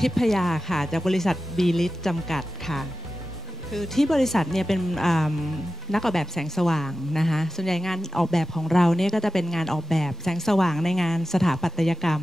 ทิพยาค่ะ จากบริษัทบีลิสจำกัดค่ะ คือที่บริษัทเนี่ยเป็นนักออกแบบแสงสว่างนะคะส่วนใหญ่งานออกแบบของเราเนี่ยก็จะเป็นงานออกแบบแสงสว่างในงานสถาปัตยกรรม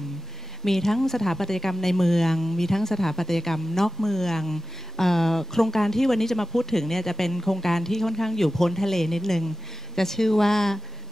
มีทั้งสถาปัตยกรรมในเมือง มีทั้งสถาปัตยกรรมนอกเมืองออโครงการที่วันนี้จะมาพูดถึงเนี่ยจะเป็นโครงการที่ค่อนข้างอยู่พ้นทะเลนิดนึง จะชื่อว่า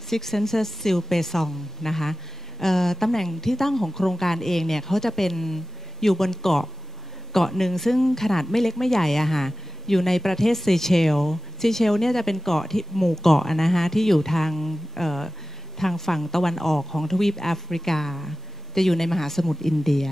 Six Senses s i l p e s o n g นะคะตำแหน่งที่ตั้งของโครงการเองเนี่ยเขาจะเป็น อยู่บนเกาะเกาะหนึ่งซึ่งขนาดไม่เล็กไม่ใหญ่อะค่ะอยู่ในประเทศซีเชลซีเชลเนี่ยจะเป็นเกาะที่หมู่เกาะนะคะที่อยู่ทางทางฝั่งตะวันออกของทวีปแอฟริกา จะอยู่ในมหาสมุทรอินเดีย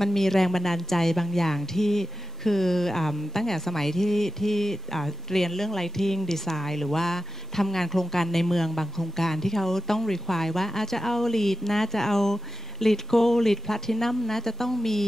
มันมีแรงบันดาลใจบางอย่างที่คืออตั้งแต่สมัยที่ที่เรียนเรื่อง lighting design หรือว่าทำงานโครงการในเมืองบางโครงการที่เขาต้อง require ว่าอาจจะเอา lead นะ จะเอา lead gold lead platinum นะ จะต้องมี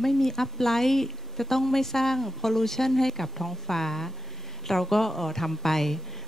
ไม่มี up light จะต้องไม่สร้าง pollution ให้กับท้องฟ้า เราก็ทำไป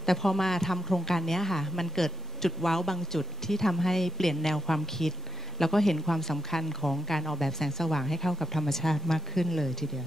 แต่พอมาทำโครงการนี้ค่ะ มันเกิดจุดว้าวบางจุดที่ทำให้เปลี่ยนแนวความคิด แล้วก็เห็นความสำคัญของการออกแบบแสงสว่างให้เข้ากับธรรมชาติมากขึ้นเลยทีเดียว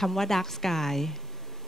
คำว่า dark sky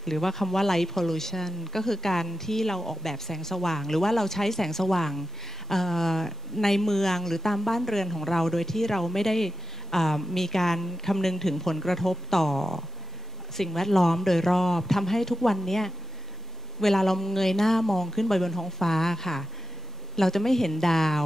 หรือว่าคำว่า light pollution ก็คือการที่เราออกแบบแสงสว่าง หรือว่าเราใช้แสงสว่างในเมืองหรือตามบ้านเรือนของเรา โดยที่เราไม่ได้มีการคำนึงถึงผลกระทบต่อสิ่งแวดล้อมโดยรอบทำให้ทุกวันนี้เวลาเราเงยหน้ามองขึ้นไปบนท้องฟ้าค่ะ เราจะไม่เห็นดาว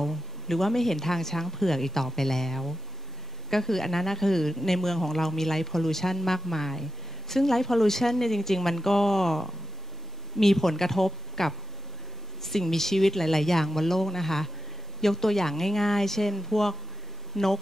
รือว่าไม่เห็นทางช้างเผือกอีกต่อไปแล้ว ก็คืออันนั้นก็คือในเมืองของเรามี light pollution มากมาย ซึ่ง light pollution เนี่ยจริง ๆ มันก็มีผลกระทบกับสิ่งมีชีวิตหลาย ๆ อย่างบนโลกนะคะ ยกตัวอย่างง่าย ๆ เช่นพวกนก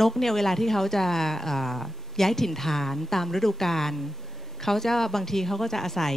นกเนี่ยเวลาที่เขาจะย้ายถิ่นฐานตามฤดูกาลเขาจะบางทีเขาก็จะอาศัย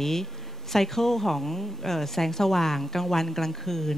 cycle ของแสงสว่างกลางวันกลางคืน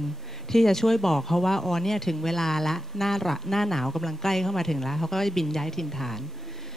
ที่จะช่วยบอกเขาว่าอ๋อเนี่ยถึงเวลาละหน้าระหน้าหนาวกำลังใกล้เข้ามาถึงแล้วเขาก็บินย้ายถิ่นฐาน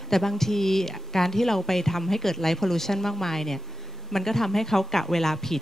แต่บางทีการที่เราไปทำให้เกิดไลท์พอลูชันมากมายเนี่ยมันก็ทำให้เขากะเวลาผิด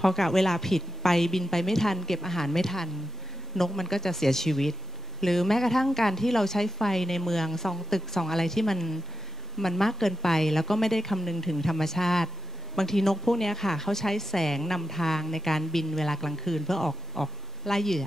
พอกะเวลาผิดไปบินไปไม่ทัน เก็บอาหารไม่ทัน นกมันก็จะเสียชีวิต หรือแม้กระทั่งการที่เราใช้ไฟในเมืองสองตึกสองอะไรที่มันมันมากเกินไป แล้วก็ไม่ได้คำนึงถึงธรรมชาติ บางทีนกพวกนี้ค่ะเขาใช้แสงนำทางในการบินเวลากลางคืนเพื่อออกออกล่าเหยื่อ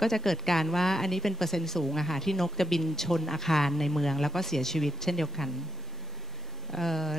ก็จะเกิดการว่าอันนี้เป็นเปอร์เซ็นต์สูงอะค่ะที่นกจะบินชนอาคารในเมือง แล้วก็เสียชีวิตเช่นเดียวกัน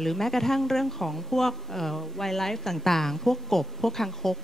หรือแม้กระทั่งเรื่องของพวกไวไลฟ์ต่างๆ พวกกบ พวกคางคก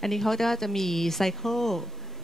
อันนี้เขาจะจะมีไซเคิล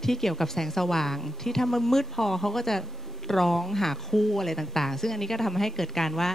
ที่เกี่ยวกับแสงสว่าง ที่ถ้ามันมืดพอเขาก็จะร้องหาคู่อะไรต่างๆ ซึ่งอันนี้ก็ทำให้เกิดการว่า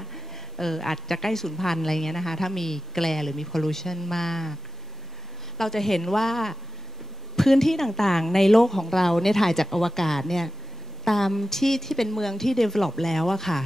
เอออาจจะใกล้สูญพันธุ์อะไรเงี้ยนะคะถ้ามีแกลหรือมีพอลูชันมาก เราจะเห็นว่าพื้นที่ต่างๆ ในโลกของเราเนี่ยถ่ายจากอวกาศเนี่ยตามที่ที่เป็นเมืองที่ develop แล้วอะค่ะ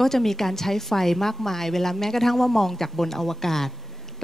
ก็จะมีการใช้ไฟมากมาย เวลาแม้กระทั่งว่ามองจากบนอวกาศ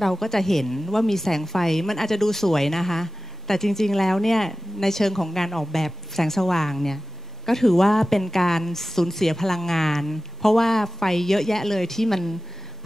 เราก็จะเห็นว่ามีแสงไฟมันอาจจะดูสวยนะคะ แต่จริงๆแล้วเนี่ยในเชิงของการออกแบบแสงสว่างเนี่ย ก็ถือว่าเป็นการสูญเสียพลังงาน เพราะว่าไฟเยอะแยะเลยที่มัน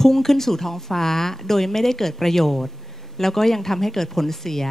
พุ่งขึ้นสู่ท้องฟ้าโดยไม่ได้เกิดประโยชน์ แล้วก็ยังทำให้เกิดผลเสีย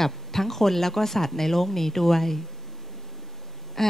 กับทั้งคนแล้วก็สัตว์ในโลกนี้ด้วย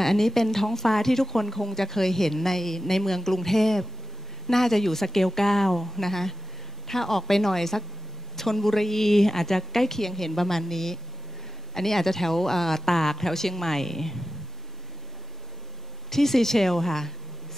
อันนี้เป็นท้องฟ้าที่ทุกคนคงจะเคยเห็นในในเมืองกรุงเทพ น่าจะอยู่สเกลเก้านะคะถ้าออกไปหน่อยสักชนบุรีอาจจะใกล้เคียงเห็นประมาณนี้ อันนี้อาจจะแถวตากแถวเชียงใหม่ ที่ซีเชลค่ะ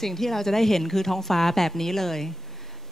สิ่งที่เราจะได้เห็นคือท้องฟ้าแบบนี้เลย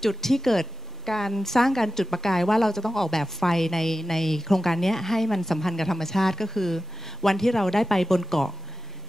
จุดที่เกิดการสร้างการจุดประกายว่าเราจะต้องออกแบบไฟในในโครงการนี้ให้มันสัมพันธ์กับธรรมชาติก็คือ วันที่เราได้ไปบนเกาะ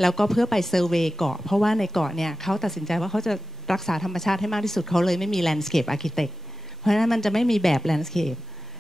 แล้วก็เพื่อไป survey เกาะ เพราะว่าในเกาะเนี่ยเขาตัดสินใจว่าเขาจะรักษาธรรมชาติให้มากที่สุดเขาเลยไม่มี landscape architect เพราะฉะนั้นมันจะไม่มีแบบ landscape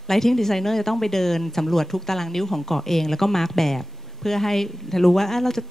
ไลทิ้งดีไซเนอร์จะต้องไปเดินสำรวจทุกตารางนิ้วของเกาะเอง แล้วก็มาร์กแบบ เพื่อให้รู้ว่าเราจะ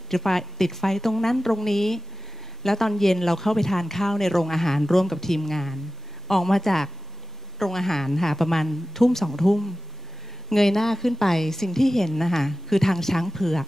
ติดไฟตรงนั้นตรงนี้ แล้วตอนเย็นเราเข้าไปทานข้าวในโรงอาหารร่วมกับทีมงาน ออกมาจากโรงอาหารค่ะประมาณทุ่มสองทุ่ม เงยหน้าขึ้นไปสิ่งที่เห็นนะคะคือทางช้างเผือก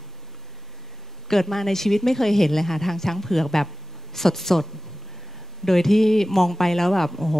เกิดมาในชีวิตไม่เคยเห็นเลยค่ะทางช้างเผือกแบบสดๆ โดยที่มองไปแล้วแบบโอ้โห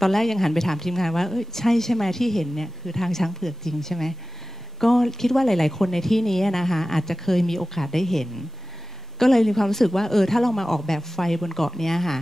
ตอนแรกยังหันไปถามทีมงานว่าใช่ใช่ไหมที่เห็นเนี่ยคือทางช้างเผือกจริงใช่ไหม ก็คิดว่าหลาย ๆ คนในที่นี้นะคะอาจจะเคยมีโอกาสได้เห็น ก็เลยมีความรู้สึกว่าเออถ้าเรามาออกแบบไฟบนเกาะเนี้ยค่ะ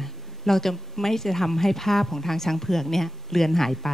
เราจะไม่จะทำให้ภาพของทางช้างเผือกเนี่ยเลือนหายไป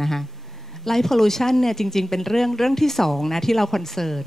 นะคะ light pollution เนี่ยจริง ๆ เป็นเรื่องเรื่องที่สองนะที่เรา concern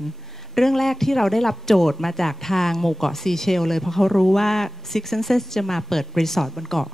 เรื่องแรกที่เราได้รับโจทย์มาจากทางหมู่เกาะซีเชลเลยเพราะเขารู้ว่า Six Senses จะมาเปิดรีสอร์ทบนเกาะ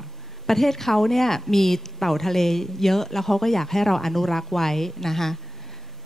ประเทศเขาเนี่ยมีเต่าทะเลเยอะแล้วเขาก็อยากให้เราอนุรักษ์ไว้นะคะ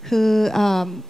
คือ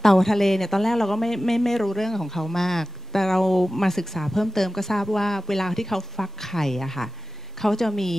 เต่าทะเลเนี่ยตอนแรกเราก็ไม่ไม่ไม่รู้เรื่องของเขามาก แต่เรามาศึกษาเพิ่มเติมก็ทราบว่าเวลาที่เขาฟักไข่อะค่ะเขาจะมี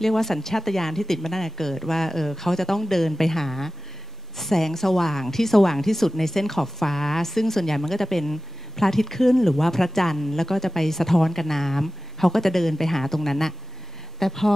เรียกว่าสัญชาตญาณที่ติดมาตั้งแต่เกิดว่าเออเขาจะต้องเดินไปหาแสงสว่างที่สว่างที่สุดในเส้นขอบฟ้า ซึ่งส่วนใหญ่มันก็จะเป็นพระอาทิตย์ขึ้นหรือว่าพระจันทร์แล้วก็จะไปสะท้อนกับน้ำเขาก็จะเดินไปหาตรงนั้นน่ะแต่พอ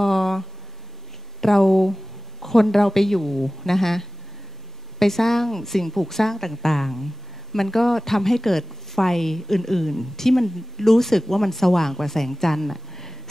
เราคนเราไปอยู่นะคะ ไปสร้างสิ่งปลูกสร้างต่างๆ มันก็ทำให้เกิดไฟอื่นๆ ที่มันรู้สึกว่ามันสว่างกว่าแสงจันทร์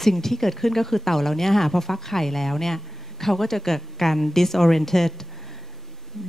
สิ่งที่เกิดขึ้นก็คือเต่าเราเนี่ยค่ะพอฟักไข่แล้วเนี่ยเขาก็จะเกิดการ disoriented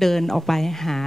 เดินออกไปหา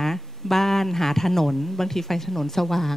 บ้านหาถนน บางทีไฟถนนสว่าง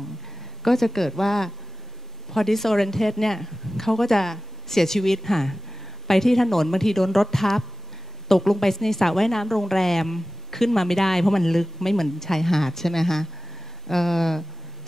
ก็จะเกิดว่าพอ disoriented เนี่ยเขาก็จะเสียชีวิตค่ะ ไปที่ถนนบางทีโดนรถทับ ตกลงไปในสระว่ายน้ำโรงแรม ขึ้นมาไม่ได้ เพราะมันลึกไม่เหมือนชายหาดใช่ไหมคะ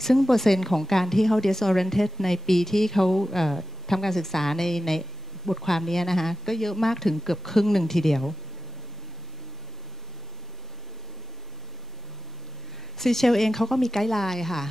ซึ่งเปอร์เซ็นต์ของการที่เขา disoriented ในปีที่เขาทำการศึกษาในในบทความนี้นะคะก็เยอะมากถึงเกือบครึ่งหนึ่งทีเดียวซีเชลเองเขาก็มีไกด์ไลน์ค่ะ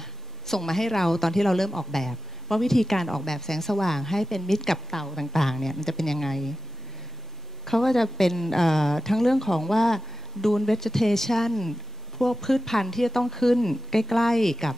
ส่งมาให้เราตอนที่เราเริ่มออกแบบ ว่าวิธีการออกแบบแสงสว่างให้เป็นมิตรกับเต่าต่างๆเนี่ยมันจะเป็นยังไงเขาก็จะเป็นทั้งเรื่องของว่า ดูนเวจเทชันพวกพืชพันธุ์ที่จะต้องขึ้นใกล้ ๆ กับ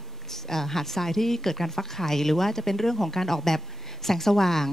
หาดทรายที่เกิดการฟักไข่ หรือว่าจะเป็นเรื่องของการออกแบบแสงสว่าง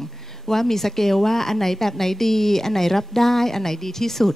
ว่ามีสเกลว่าอันไหนแบบไหนดี อันไหนรับได้อันไหนดีที่สุด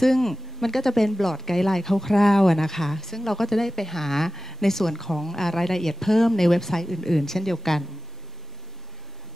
ซึ่งมันก็จะเป็น broad guideline คร่าวๆนะคะ ซึ่งเราก็จะได้ไปหาในส่วนของรายละเอียดเพิ่มในเว็บไซต์อื่น ๆ เช่นเดียวกัน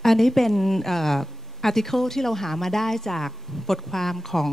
อันนี้เป็น article ที่เราหามาได้จากบทความของ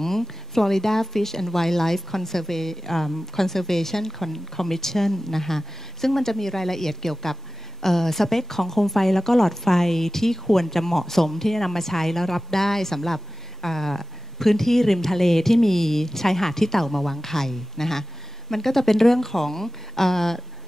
Florida Fish and Wildlife Conservation Commission นะคะซึ่งมันจะมีรายละเอียดเกี่ยวกับสเปคของโคมไฟแล้วก็หลอดไฟที่ควรจะเหมาะสมที่จะนำมาใช้แล้วรับได้สำหรับพื้นที่ริมทะเลที่มีชายหาดที่เต่ามาวางไข่นะคะมันก็จะเป็นเรื่องของ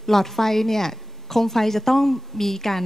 หลอดไฟเนี่ยโคมไฟจะต้องมีการ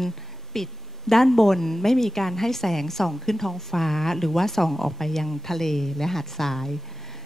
ด้านบนไม่มีการให้แสงส่องขึ้นท้องฟ้า หรือว่าส่องออกไปยังทะเลและหาดทราย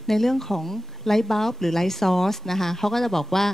ในเรื่องของไลท์บัลบหรือไลท์ซอสนะคะเขาก็จะบอกว่า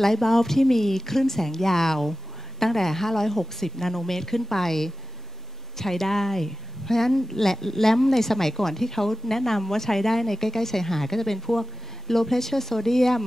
ไลท์บัลบที่มีคลื่นแสงยาว ตั้งแต่ 560 นาโนเมตรขึ้นไปใช้ได้ เพราะฉะนั้นแลมในสมัยก่อนที่เขาแนะนำว่าใช้ได้ในใกล้ ๆ ชายหาดก็จะเป็นพวก low pressure sodium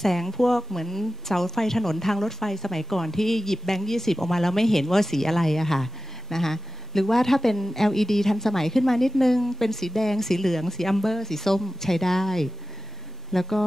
แสงพวกเหมือนเสาไฟถนนทางรถไฟสมัยก่อนที่หยิบแบงค์ยี่สิบออกมาแล้วไม่เห็นว่าสีอะไรอะค่ะนะคะหรือว่าถ้าเป็น LED ทันสมัยขึ้นมานิดนึง เป็นสีแดง สีเหลือง สีอัมเบอร์ สีส้มใช้ได้ แล้วก็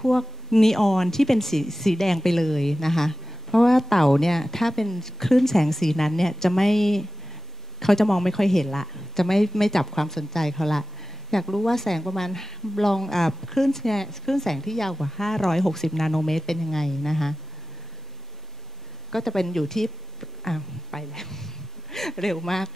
พวกนีออนที่เป็นสีสีแดงไปเลยนะคะ เพราะว่าเต่าเนี่ยถ้าเป็นคลื่นแสงสีนั้นเนี่ยจะไม่เขาจะมองไม่ค่อยเห็นละ จะไม่ไม่จับความสนใจเขาละ อยากรู้ว่าแสงประมาณลองอคลื่นคลื่นแสงที่ยาวกว่า 560 นาโนเมตรเป็นยังไงนะคะก็จะเป็นอยู่ที่ไปแล้วเร็วมาก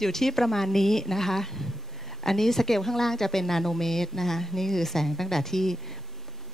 อยู่ที่ประมาณนี้นะคะ อันนี้สเกลข้างล่างจะเป็นนาโนเมตรนะคะนี่คือแสงตั้งแต่ที่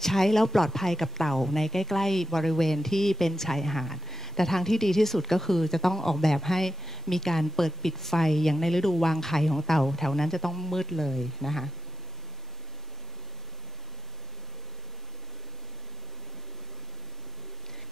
ใช้แล้วปลอดภัยกับเต่าในใกล้ ๆ บริเวณที่เป็นชายหาด แต่ทางที่ดีที่สุดก็คือจะต้องออกแบบให้มีการเปิดปิดไฟอย่างในฤดูวางไข่ของเต่า แถวนั้นจะต้องมืดเลยนะคะ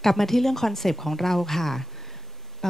กลับมาที่เรื่อง concept ของเราค่ะเ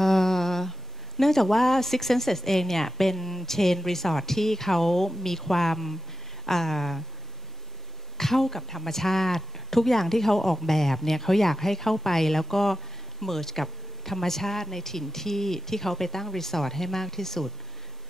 เนื่องจากว่า Six Senses เองเนี่ยเป็น chain รีสอร์ทที่เขามีความ เข้ากับธรรมชาติ ทุกอย่างที่เขาออกแบบเนี่ยเขาอยากให้เข้าไปแล้วก็ merge กับธรรมชาติในถิ่นที่ที่เขาไปตั้งรีสอร์ทให้มากที่สุด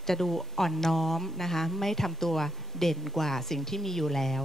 จะดูอ่อนน้อมนะคะไม่ทำตัวเด่นกว่าสิ่งที่มีอยู่แล้ว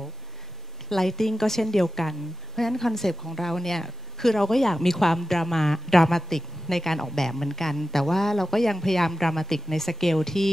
lighting ก็เช่นเดียวกัน เพราะฉะนั้น concept ของเราเนี่ยคือเราก็อยากมีความดรามา dramatic ในการออกแบบเหมือนกัน แต่ว่าเราก็ยังพยายาม dramatic ในสเกลที่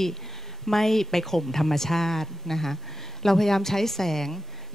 ไม่ไปข่มธรรมชาตินะคะเราพยายามใช้แสง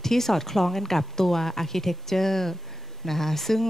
ที่สอดคล้องกันกับตัว architecture นะคะซึ่ง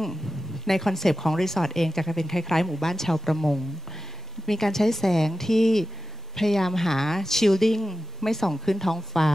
ใน concept ของรีสอร์ทเองจะเป็นคล้ายๆ หมู่บ้านชาวประมง มีการใช้แสงที่พยายามหา shielding ไม่ส่องขึ้นท้องฟ้า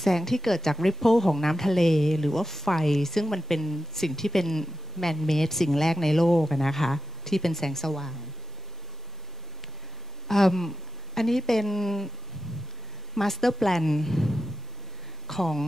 แสงที่เกิดจาก ripple ของน้ำทะเล หรือว่าไฟ ซึ่งมันเป็นสิ่งที่เป็น man-made สิ่งแรกในโลกนะคะ ที่เป็นแสงสว่างอันนี้เป็น master plan ของ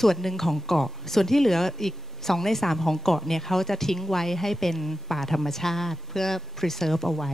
ส่วนหนึ่งของเกาะ ส่วนที่เหลืออีกสองในสามของเกาะเนี่ยเขาจะทิ้งไว้ให้เป็นป่าธรรมชาติเพื่อ preserve เอาไว้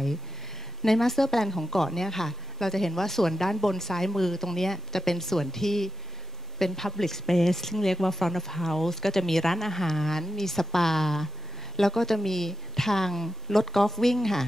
ใน master plan ของเกาะเนี่ยค่ะ เราจะเห็นว่าส่วนด้านบนซ้ายมือตรงนี้จะเป็นส่วนที่เป็น Public Space ซึ่งเรียกว่า Front of House ก็จะมีร้านอาหาร มีสปา แล้วก็จะมีทางรถกอล์ฟวิ่งค่ะ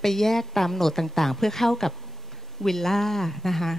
ไปแยกตามโหนดต่างๆ เพื่อเข้ากับวิลล่านะคะ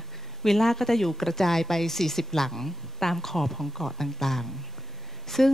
วิลล่าก็จะอยู่กระจายไป 40 หลัง ตามขอบของเกาะต่างๆ ซึ่ง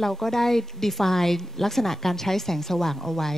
เราก็ได้ define ลักษณะการใช้แสงสว่างเอาไว้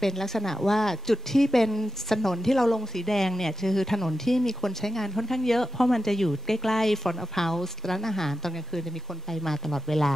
เป็นลักษณะว่าจุดที่เป็นถนนที่เราลงสีแดงเนี่ยคือถนนที่มีคนใช้งานค่อนข้างเยอะ เพราะมันจะอยู่ใกล้ๆ front of house ร้านอาหารตอนกลางคืนจะมีคนไปมาตลอดเวลา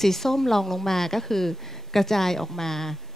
สีส้มลองลงมาก็คือกระจายออกมา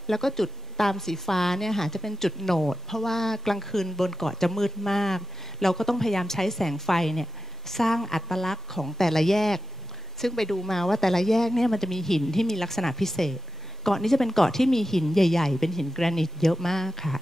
แล้วก็จุดตามสีฟ้าเนี่ยหาจะเป็นจุดโหนด เพราะว่ากลางคืนบนเกาะจะมืดมาก เราก็ต้องพยายามใช้แสงไฟเนี่ย สร้างอัตลักษณ์ของแต่ละแยก ซึ่งไปดูมาว่าแต่ละแยกเนี่ยมันจะมีหินที่มีลักษณะพิเศษ เกาะนี้จะเป็นเกาะที่มีหินใหญ่ ๆ เป็นหินแกรนิตเยอะมากค่ะ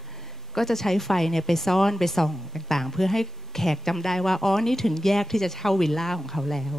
ก็จะใช้ไฟเนี่ยไปซ่อนไปส่องต่างๆ เพื่อให้แขกจำได้ว่าอ๋อนี่ถึงแยกที่จะเช่าวิลล่าของเขาแล้ว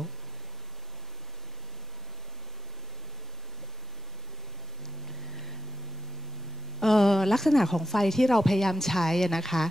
ลักษณะของไฟที่เราพยายามใช้นะคะ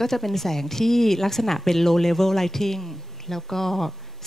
ก็จะเป็นแสงที่ลักษณะเป็น low level lighting แล้วก็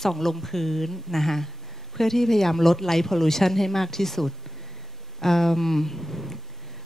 ส่องลงพื้นนะคะเพื่อที่พยายามลด light pollution ให้มากที่สุด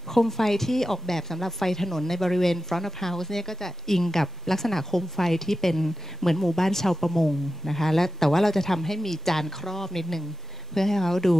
โคมไฟที่ออกแบบสำหรับไฟถนนในบริเวณ front of house เนี่ยก็จะอิงกับลักษณะโคมไฟที่เป็นเหมือนหมู่บ้านชาวประมงนะคะและแต่ว่าเราจะทำให้มีจานครอบนิดนึงเพื่อให้เขาดู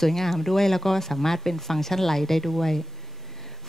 สวยงามด้วย แล้วก็สามารถเป็นฟังก์ชันไลท์ได้ด้วย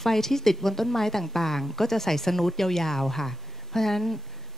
ไฟที่ติดบนต้นไม้ต่างๆ ก็จะใส่สนุดยาวๆค่ะ เพราะฉะนั้น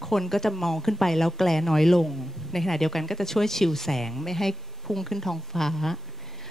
คนก็จะมองขึ้นไปแล้วแกลน้อยลง ในขณะเดียวกันก็จะช่วยชิวแสงไม่ให้พุ่งขึ้นท้องฟ้า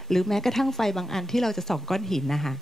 หรือแม้กระทั่งไฟบางอันที่เราจะส่องก้อนหินนะคะ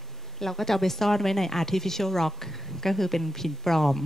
เราก็จะเอาไปซ่อนไว้ใน artificial rock ก็คือเป็นหินปลอม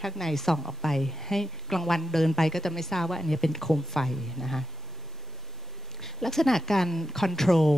ข้างในส่องออกไป ให้กลางวันเดินไปก็จะไม่ทราบว่าอันนี้เป็นโคมไฟนะคะลักษณะการ control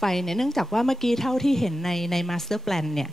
ไฟเนี่ยเนื่องจากว่าเมื่อกี้เท่าที่เห็นในใน master plan เนี่ย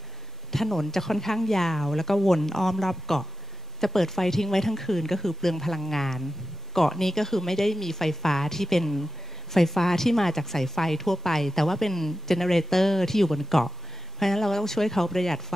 ถนนจะค่อนข้างยาว แล้วก็วนอ้อมรอบเกาะ จะเปิดไฟทิ้งไว้ทั้งคืนก็คือเปลืองพลังงาน เกาะนี้ก็คือไม่ได้มีไฟฟ้าที่เป็นไฟฟ้าที่มาจากสายไฟทั่วไป แต่ว่าเป็น generator ที่อยู่บนเกาะ เพราะฉะนั้นเราต้องช่วยเขาประหยัดไฟ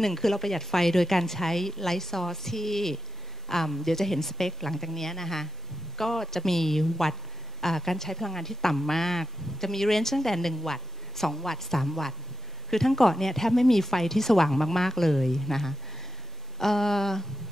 หนึ่งคือเราประหยัดไฟโดยการใช้light source ที่เดี๋ยวจะเห็นสเปคหลังจากนี้นะคะก็จะมีวัตต์ การใช้พลังงานที่ต่ำมาก จะมี range ตั้งแต่ 1 วัตต์2วัตต์3วัตต์คือทั้งเกาะเนี่ยแทบไม่มีไฟที่สว่างมาก ๆ เลยนะคะ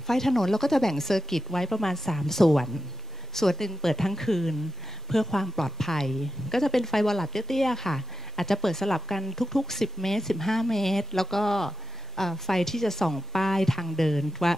ไฟถนนเราก็จะแบ่ง circuit ไว้ประมาณ 3 ส่วน ส่วนหนึ่งเปิดทั้งคืนเพื่อความปลอดภัย ก็จะเป็นไฟ bollard เตี้ย ๆ ค่ะ อาจจะเปิดสลับกันทุก ๆ 10 เมตร 15 เมตร แล้วก็ไฟที่จะส่องป้ายทางเดิน ว่า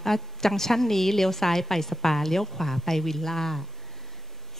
จังชั่นนี้เลี้ยวซ้ายไปสปาเลี้ยวขวาไปวิลล่า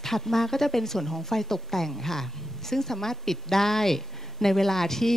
ถัดมาก็จะเป็นส่วนของไฟตกแต่งค่ะ ซึ่งสามารถปิดได้ในเวลาที่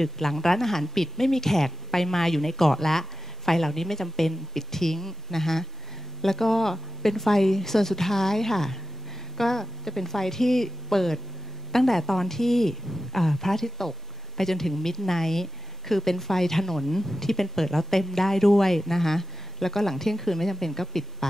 ดึกๆ หลังร้านอาหารปิด ไม่มีแขกไปมาอยู่ในเกาะละ ไฟเหล่านี้ไม่จำเป็นปิดทิ้งนะคะแล้วก็เป็นไฟส่วนสุดท้ายค่ะ ก็จะเป็นไฟที่เปิดตั้งแต่ตอนที่พระอาทิตย์ตกไปจนถึงมิดไนท์คือเป็นไฟถนนที่เป็นเปิดแล้วเต็มได้ด้วยนะคะแล้วก็หลังเที่ยงคืนไม่จำเป็นก็ปิดไป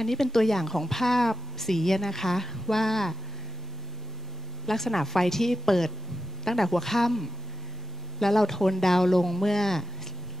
อันนี้เป็นตัวอย่างของภาพสีนะคะว่าลักษณะไฟที่เปิดตั้งแต่หัวค่ำแล้วเราโทนดาวลงเมื่อ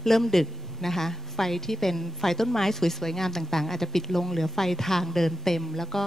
เริ่มดึกนะคะ ไฟที่เป็นไฟต้นไม้สวยๆงามต่าง ๆ อาจจะปิดลงเหลือไฟทางเดินเต็ม แล้วก็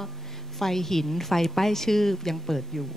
ไฟหินไฟป้ายชื่อยังเปิดอยู่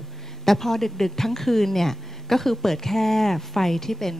แต่พอดึกๆทั้งคืนเนี่ยก็คือเปิดแค่ไฟที่เป็น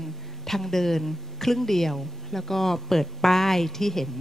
ทางเดินครึ่งเดียว แล้วก็เปิดป้ายที่เห็น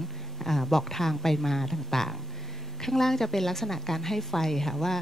บอกทางไปมาต่างๆ ข้างล่างจะเป็นลักษณะการให้ไฟค่ะว่า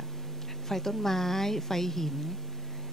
ไฟต้นไม้ ไฟหิน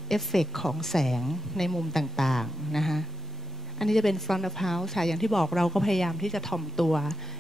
เอฟเฟกของแสงในมุมต่างๆนะคะอันนี้จะเป็น front of house ค่ะอย่างที่บอกเราก็พยายามที่จะถ่อมตัว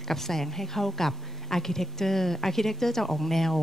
กับแสงให้เข้ากับ architecture architecture จะออกแนว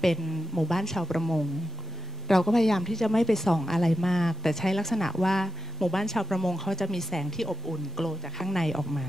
เป็นหมู่บ้านชาวประมง เราก็พยายามที่จะไม่ไปส่องอะไรมาก แต่ใช้ลักษณะว่าหมู่บ้านชาวประมงเขาจะมีแสงที่อบอุ่นโกลจากข้างในออกมา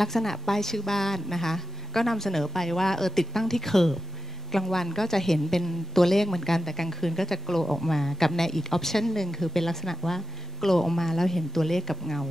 ลักษณะป้ายชื่อบ้านนะคะ ก็นำเสนอไปว่าเออติดตั้งที่เคิร์บกลางวันก็จะเห็นเป็นตัวเลขเหมือนกันแต่กลางคืนก็จะโกลออกมากับในอีกออปชันหนึ่งคือเป็นลักษณะว่าglow ออกมาแล้วเห็นตัวเลขกับเงา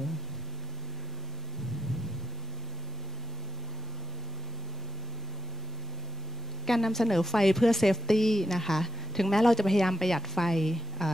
การนำเสนอไฟเพื่อ safety นะคะ ถึงแม้เราจะพยายามประหยัดไฟ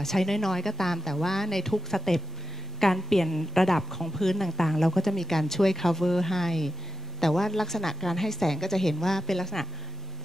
ใช้น้อยๆ ก็ตาม แต่ว่าในทุก step การเปลี่ยนระดับของพื้นต่างๆ เราก็จะมีการช่วย cover ให้ แต่ว่าลักษณะการให้แสงก็จะเห็นว่าเป็นลักษณะ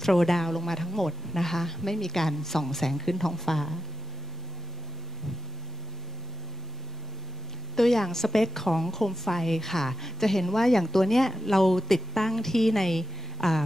throw down ลงมาทั้งหมดนะคะ ไม่มีการส่องแสงขึ้นท้องฟ้า ตัวอย่างสเปคของโคมไฟค่ะ จะเห็นว่าอย่างตัวเนี้ยเราติดตั้งที่ใน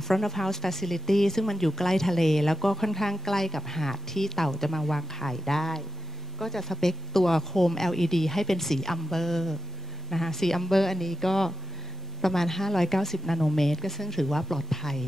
front of house facility ซึ่งมันอยู่ใกล้ทะเล แล้วก็ค่อนข้างใกล้กับหาดที่เต่าจะมาวางไข่ได้ ก็จะสเปคตัวโคม LED ให้เป็นสี amber นะคะสี amber อันนี้ก็ประมาณ 590 นาโนเมตร ก็ซึ่งถือว่าปลอดภัย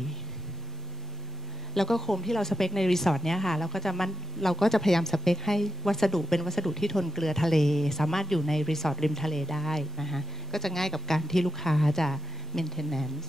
แล้วก็โคมที่เราสเปคในรีสอร์ทเนี้ยค่ะเราก็จะมันเราก็จะพยายามสเปคให้วัสดุเป็นวัสดุที่ทนเกลือทะเล สามารถอยู่ในรีสอร์ทริมทะเลได้นะคะก็จะง่ายกับการที่ลูกค้าจะ maintenance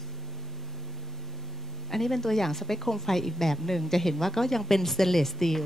อันนี้เป็นตัวอย่างสเปคโคมไฟอีกแบบหนึ่ง จะเห็นว่าก็ยังเป็น stainless steel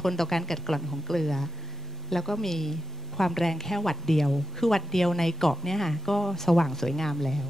ทนต่อการกัดกร่อนของเกลือ แล้วก็มีความแรงแค่วัตต์เดียว คือวัตต์เดียวในเกาะเนี่ยค่ะก็สว่างสวยงามแล้ว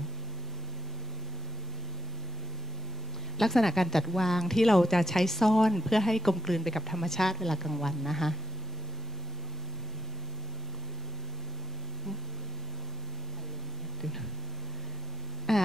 ลักษณะการจัดวางที่เราจะใช้ซ่อนเพื่อให้กลมกลืนไปกับธรรมชาติเวลากลางวันนะคะ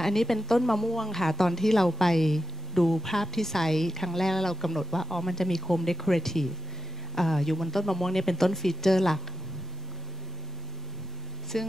อันนี้เป็นต้นมะม่วงค่ะ ตอนที่เราไปดูภาพที่ site ครั้งแรกแล้วเรากำหนดว่า อ๋อ มันจะมีโคม decorative อยู่บนต้นมะม่วงนี่เป็นต้น feature หลัก ซึ่ง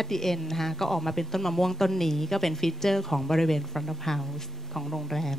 at the end นะก็ออกมาเป็นต้นมะม่วงต้นนี้ก็เป็น feature ของบริเวณ front of house ของโรงแรม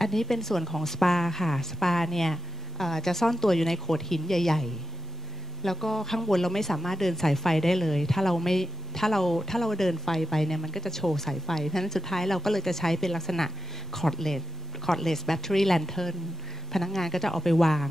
อันนี้เป็นส่วนของสปาค่ะ สปาเนี่ยจะซ่อนตัวอยู่ในโขดหินใหญ่ ๆ แล้วก็ข้างบนเราไม่สามารถเดินสายไฟได้เลย ถ้าเราไม่ถ้าเราถ้าเราเดินไฟไปเนี่ยมันก็จะโชว์สายไฟ เพราะฉะนั้นสุดท้ายเราก็เลยจะใช้เป็นลักษณะ cordless cordless battery lantern พนักงานก็จะเอาไปวาง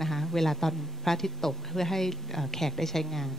นะคะเวลาตอนพระอาทิตย์ตกเพื่อให้แขกได้ใช้งาน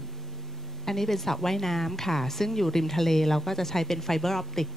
อันนี้เป็นสระว่ายน้ำค่ะ ซึ่งอยู่ริมทะเลเราก็จะใช้เป็น fiber optic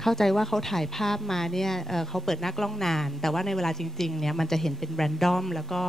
เข้าใจว่าเขาถ่ายภาพมาเนี่ยเเขาเปิดหน้ากล้องนาน แต่ว่าในเวลาจริงๆเนี่ยมันจะเห็นเป็น random แล้วก็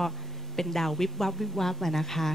เป็นดาววิบวับวิบวับนะคะ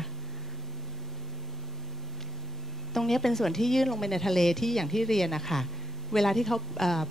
ตรงนี้เป็นส่วนที่ยื่นลงไปในทะเลที่อย่างที่เรียนนะคะเวลาที่เขา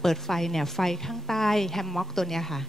เปิดไฟเนี่ยไฟข้างใต้ hammock ตัวนี้ค่ะ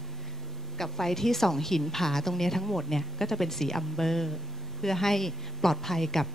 กับไฟที่ส่องหินผาตรงนี้ทั้งหมดเนี่ยก็จะเป็นสี amber เพื่อให้ปลอดภัยกับ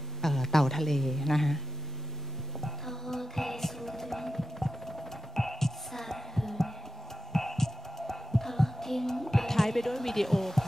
เต่าทะเลนะคะท้ายไปด้วยวิดีโอขอ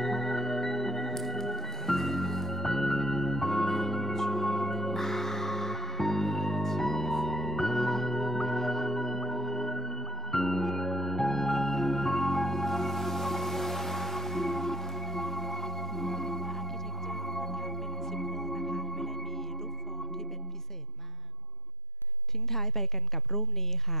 กันกับรูปนี้ค่ะ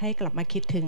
ให้กลับมาคิดถึง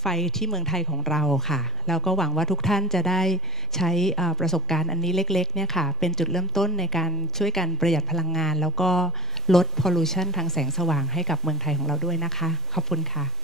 ไฟที่เมืองไทยของเราค่ะ แล้วก็หวังว่าทุกท่านจะได้ใช้ประสบการณ์อันนี้เล็กๆเนี่ยค่ะ เป็นจุดเริ่มต้นในการช่วยกันประหยัดพลังงาน แล้วก็ลดพอลูชันทางแสงสว่างให้กับเมืองไทยของเราด้วยนะคะ ขอบคุณค่ะ